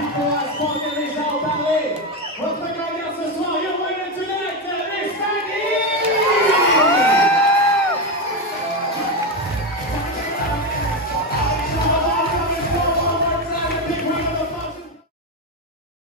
Nicolas Fortaleza ao balé.